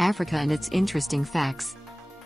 Africa and its interesting facts.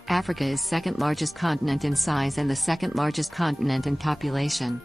Africa is second largest continent in size and the second largest continent in population.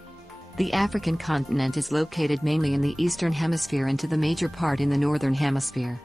The African continent is located mainly in the eastern hemisphere and to the major part in the northern hemisphere.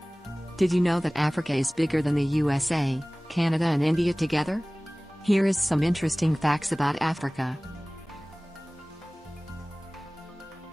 Did you know that Africa is bigger than the USA, Canada and India together? Here is some interesting facts about Africa.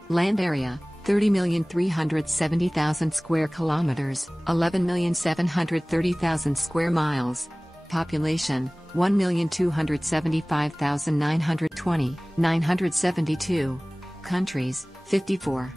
Land area 30,370,000 square kilometers, 11,730,000 square miles. Population 1,275,920, 972. Countries 54.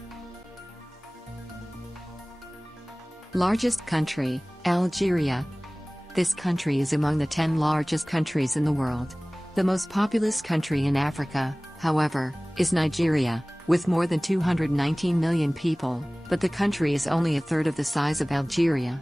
Largest country Algeria. This country is among the 10 largest countries in the world. The most populous country in Africa, however, is Nigeria, with more than 219 million people, but the country is only a third of the size of Algeria.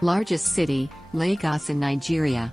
Largest city, Lagos in Nigeria.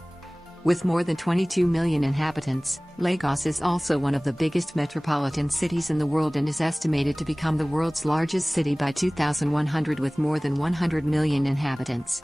With more than 22 million inhabitants, Lagos is also one of the biggest metropolitan cities in the world and is estimated to become the world's largest city by 2100 with more than 100 million inhabitants.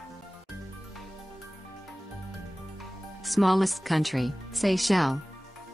Smallest country, Seychelles.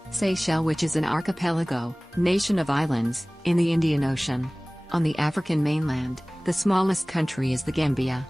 Seychelles which is an archipelago, nation of islands, in the Indian Ocean. On the African mainland, the smallest country is the Gambia.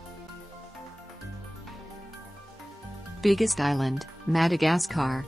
Biggest island, Madagascar.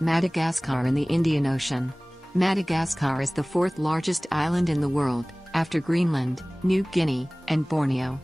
Madagascar in the Indian Ocean. Madagascar is the fourth largest island in the world, after Greenland, New Guinea, and Borneo.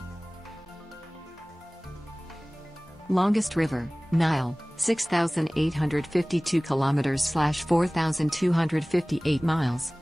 Longest river, Nile, 6,852 kilometers slash 4,258 miles.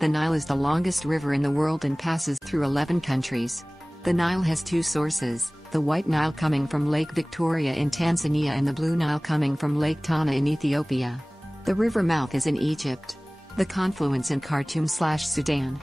The Nile is the longest river in the world and passes through 11 countries. The Nile has two sources, the White Nile coming from Lake Victoria in Tanzania and the Blue Nile coming from Lake Tana in Ethiopia. The river mouth is in Egypt. The confluence in Khartoum slash Sudan.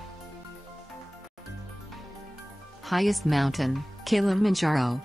Highest mountain, Kilimanjaro,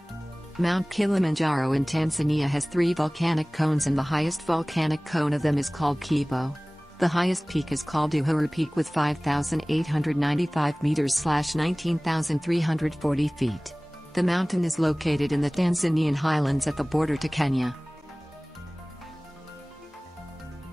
Mount Kilimanjaro in Tanzania has three volcanic cones and the highest volcanic cone of them is called Kibo. The highest peak is called Uhuru Peak with 5,895 meters slash 19,340 feet. The mountain is located in the Tanzanian highlands at the border to Kenya.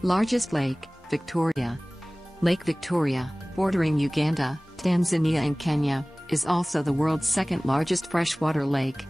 Largest lake, Victoria. Lake Victoria, bordering Uganda, Tanzania and Kenya, is also the world's second largest freshwater lake.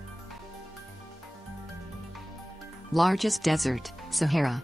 Largest desert, Sahara.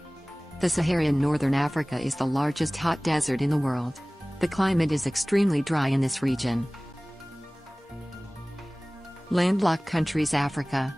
The Sahara in northern Africa is the largest hot desert in the world. The climate is extremely dry in this region. Landlocked countries Africa.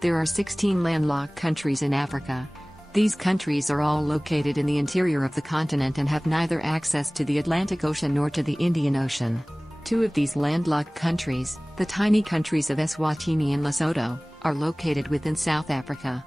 There are 16 landlocked countries in Africa. These countries are all located in the interior of the continent and have neither access to the Atlantic Ocean nor to the Indian Ocean. Two of these landlocked countries, the tiny countries of Eswatini and Lesotho, are located within South Africa.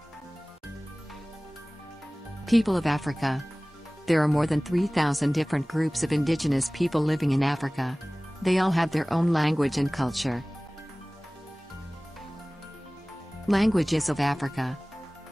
People of Africa. There are more than 3,000 different groups of indigenous people living in Africa. They all have their own language and culture. Languages of Africa.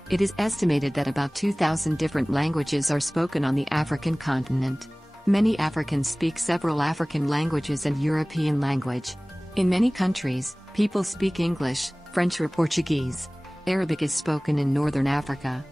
It is estimated that about 2,000 different languages are spoken on the African continent. Many Africans speak several African languages and European language. In many countries, people speak English, French or Portuguese. Arabic is spoken in Northern Africa.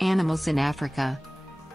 Animals in Africa.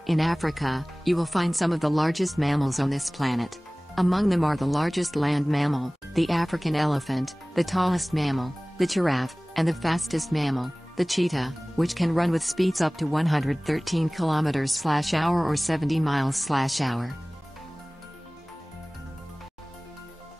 In Africa, you will find some of the largest mammals on this planet. Among them are the largest land mammal, the African elephant, the tallest mammal, the giraffe, and the fastest mammal, the cheetah, which can run with speeds up to 113 kilometers km hour or 70 miles hour.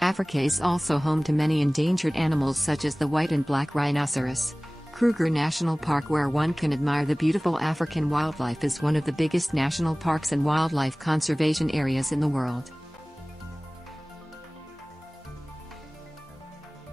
Africa is also home to many endangered animals such as the white and black rhinoceros. Kruger National Park where one can admire the beautiful African wildlife is one of the biggest national parks and wildlife conservation areas in the world.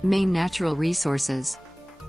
Main natural resources.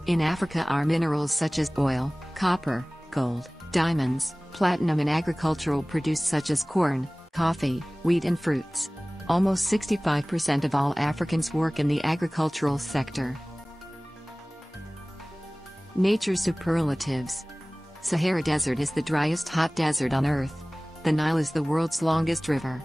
In Africa are minerals such as oil, copper, gold, diamonds, platinum and agricultural produce such as corn, coffee, wheat and fruits. Almost 65% of all Africans work in the agricultural sector. Nature superlatives. Sahara Desert is the driest hot desert on Earth. The Nile is the world's longest river.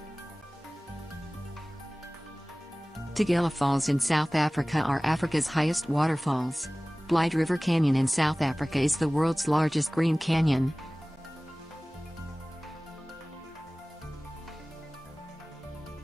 Tugela Falls in South Africa are Africa's highest waterfalls. Blyde River Canyon in South Africa is the world's largest green canyon.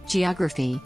Geography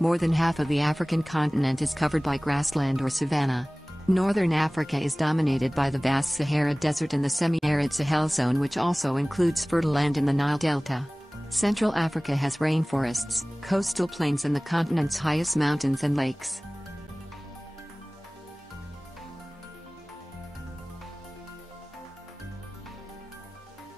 More than half of the African continent is covered by grassland or savanna. Northern Africa is dominated by the vast Sahara Desert and the semi-arid Sahel zone which also includes fertile land in the Nile Delta. Central Africa has rainforests, coastal plains and the continent's highest mountains and lakes.